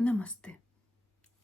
Намасте.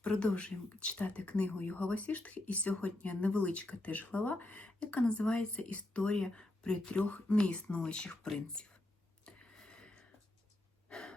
Продовжуємо читати книгу Його Сіштхи, і сьогодні невеличка теж глава, яка називається Історія при трьох неіснуючих принців.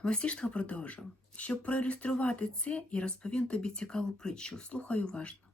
Васіштха продовжив. Щоб проілюструвати це, я розповім тобі цікаву притчу. Слухай уважно.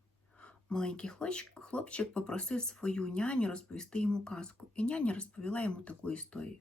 Маленький хлопчик попросив свою няню розповісти йому казку, і няня розповіла йому таку історію.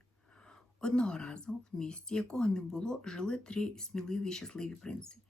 Одного разу в місті, якого не було, жили три сміливі і щасливі принци.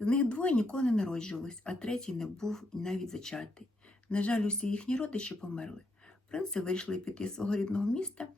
З них двоє ніколи не народжувались, а третій не був навіть зачатий. На жаль, усі їхні родичі померли. Принци вирішили піти з свого рідного міста,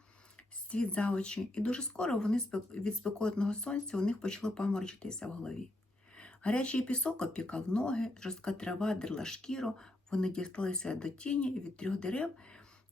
світ за очі, і дуже скоро вони від спекотного сонця у них почало паморочитися в голові. Гарячий пісок опікав ноги, жорстка трава дерла шкіру, вони дісталися до тіні від трьох дерев,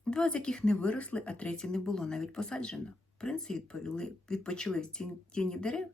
два з яких не виросли, а третє не було навіть посаджено. Принци відповіли, відпочили в тіні дерев,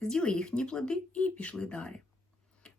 з'їли їхні плоди і пішли далі.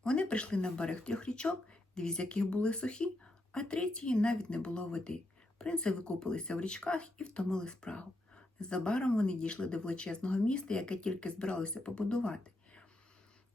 Вони прийшли на берег трьох річок, дві з яких були сухі, а третьої навіть не було води. Принци викупилися в річках і втомили спрагу. Незабаром вони дійшли до величезного міста, яке тільки збиралося побудувати.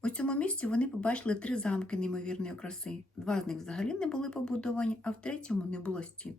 У цьому місті вони побачили три замки неймовірної краси. Два з них взагалі не були побудовані, а в третьому не було стін.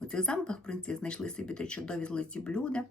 У цих замках принці знайшли собі три чудові золоті блюда.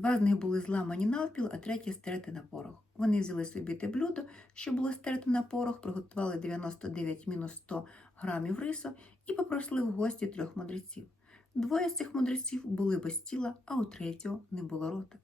Два з них були зламані навпіл, а третє стерте на порох. Вони взяли собі те блюдо, що було стерте на порох, приготували 99 мінус 100 грамів рису і попросили в гості трьох мудреців. Двоє з цих мудреців були без тіла, а у третього не було рота.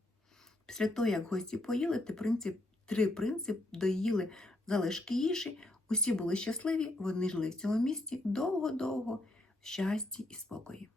Після того, як гості поїли, ти принцип, три принци доїли залишки їжі, усі були щасливі, вони жили в цьому місті довго-довго, в щасті і спокої.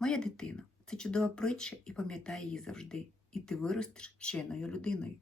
Моя дитино, це чудова притча і пам'ятай її завжди, і ти виростеш вченою людиною.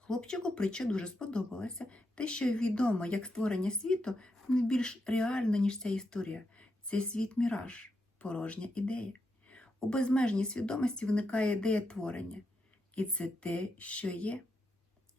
Хлопчику притча дуже сподобалася. Те, що відомо як створення світу, не більш реально, ніж ця історія. Цей світ міраж, порожня ідея. У безмежній свідомості виникає ідея творення. І це те, що є.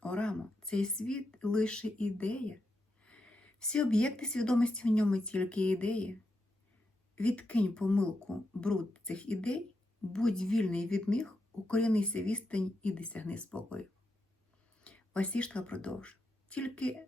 Орамо, цей світ лише ідея. Всі об'єкти свідомості в ньому тільки ідеї. Відкинь помилку бруд цих ідей, будь вільний від них, укорінися відстань і досягни спокою. Васіштка продовжує. Тільки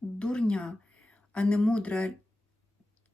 дурня, а не мудра,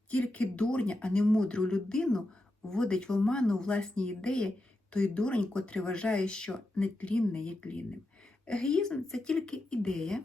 тільки дурня, а не мудру людину вводить в оману власні ідеї той дурень, котрий вважає, що нетлінне є тлінним. Егоїзм це тільки ідея,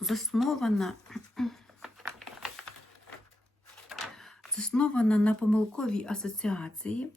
заснована, заснована на помилковій асоціації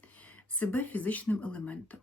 себе фізичним елементом.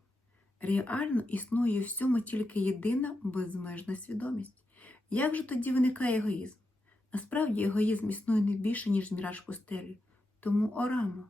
Реально існує всьому тільки єдина безмежна свідомість. Як же тоді виникає егоїзм? Насправді егоїзм існує не більше, ніж міраж пустелі. Тому Орамо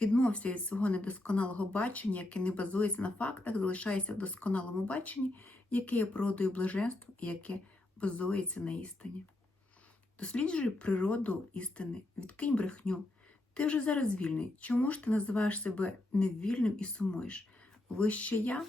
відмовся від свого недосконалого бачення, яке не базується на фактах, залишається в досконалому баченні, яке є природою блаженства і яке базується на істині. Досліджуй природу істини, відкинь брехню. Ти вже зараз вільний. Чому ж ти називаєш себе невільним і сумуєш? Вище я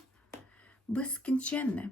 безкінченне.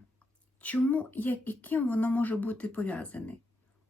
Чому, як і ким воно може бути пов'язане?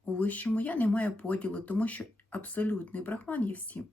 У вищому я немає поділу, тому що абсолютний брахман є всім.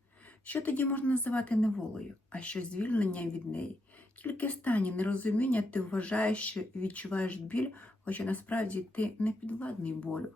Що тоді можна називати неволею, а що звільненням від неї? Тільки стані нерозуміння ти вважаєш, що відчуваєш біль, хоча насправді ти не підвладний болю.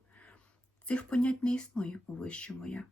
Цих понять не існує у вищому я.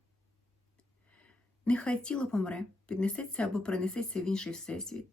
Нехай тіло помре, піднесеться або перенесеться в інший всесвіт.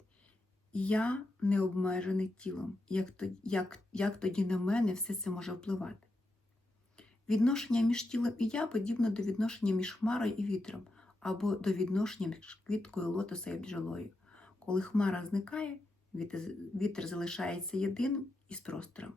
Я не обмежений тілом, як тоді, як, як тоді на мене все це може впливати. Відношення між тілом і я подібно до відношення між хмарою і вітром, або до відношення між квіткою лотоса і бджолою. Коли хмара зникає, вітер, залишається єдиним із простором.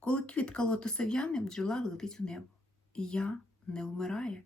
Коли квітка лотоса в'яне, бджола летить у небо. Я не вмирає.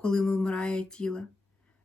Коли ми вмирає тіло,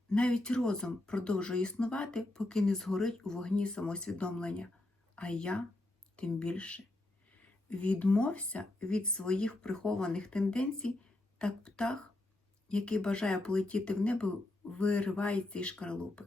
навіть розум продовжує існувати, поки не згорить у вогні самосвідомлення, а я тим більше. Відмовся від своїх прихованих тенденцій, так птах, який бажає полетіти в небо, виривається із шкаралупи.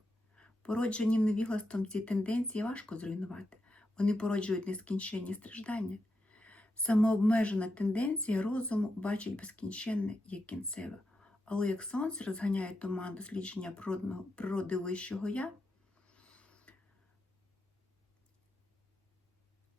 Породжені невігластом ці тенденції важко зруйнувати. Вони породжують нескінченні страждання. Самообмежена тенденція розуму бачить безкінченне як кінцеве. Але як сонце розганяє туман дослідження природи вищого я,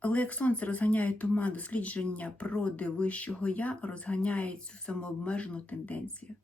Але як сонце розганяє туман, дослідження природи вищого я розганяє цю самообмежену тенденцію.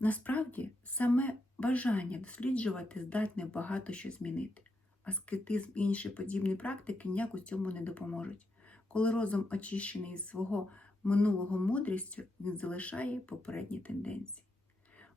Насправді, саме бажання досліджувати здатне багато що змінити. Аскетизм і інші подібні практики ніяк у цьому не допоможуть. Коли розум очищений із свого минулого мудрістю, він залишає попередні тенденції.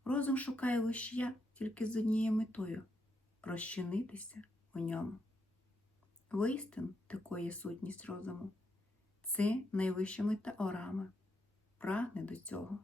Розум шукає вищия тільки з однією метою розчинитися у ньому. Воістину такою є сутність розуму. Це найвища мета орама. Прагне до цього.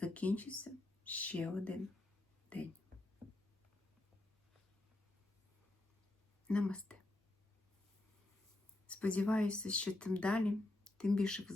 Закінчиться ще один день. Намасте. Сподіваюся, що тим далі, тим більше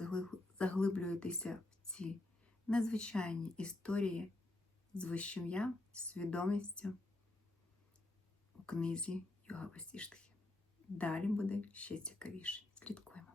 заглиблюєтеся в ці незвичайні історії з вищим я, свідомістю у книзі Йога Васіштхи. Далі буде ще цікавіше. Слідкуємо.